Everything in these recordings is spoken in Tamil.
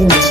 Woods.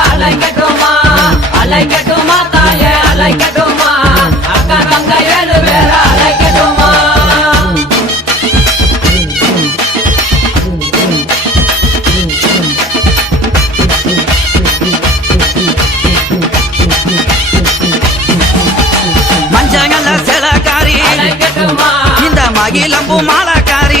இந்த மகிழம்பு மாலக்காரி.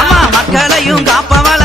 அம்மா மக்களையும் காப்பவள.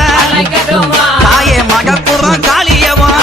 தாயே மகப்புறம் காளியவன்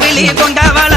விழி கொண்டவள.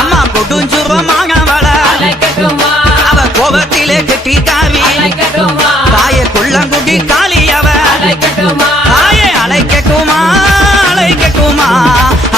அம்மா கொடுஞ்சுரமானவள அவ கோபத்திலே கட்டி காவி தாய கொள்ளங்குடி காளி அவ தாய அழைக்கட்டுமா அழைக்கட்டுமா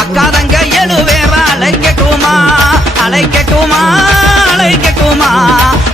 அக்கா தங்க எழுவேவா அழைக்கட்டுமா அழைக்கட்டுமா அழைக்கட்டுமா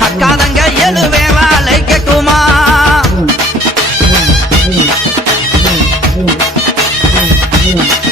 அக்கா தங்க எழுவேவா அழைக்கட்டுமா Yeah.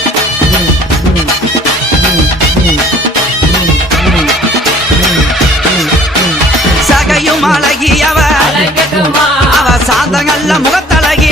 சாந்தங்கள்ல முகத்தழகி.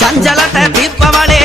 சஞ்சலத்தை தீர்ப்பவளே.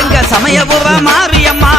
எங்க சமயபூர்வ மாரியம்மா.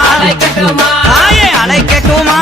ஆயே அழைக்கட்டுமா?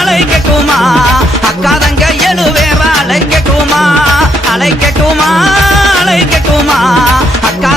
அழைக்கட்டுமா? அக்காதங்க எழுவேற அழைக்கட்டுமா? அழைக்கட்டுமா? அழைக்கட்டுமா? அக்கா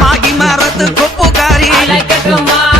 மாகி மரத்து கொப்புக்காரி.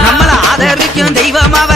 நம்மள ஆதரிக்கும் தெய்வமாவ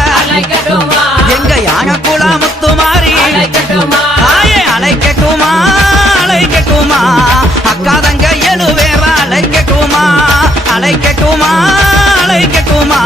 எங்க யான குலா முத்துமாரி. ஆயே அழைக்கட்டுமா அழைக்கட்டுமா அக்கா தங்க எழுவேரா அழைக்கட்டுமா அழைக்கட்டுமா அழைக்கட்டுமா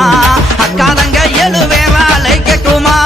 அக்கா தங்க எழுவேரா அழைக்கட்டுமா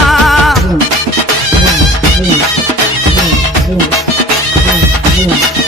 Boom.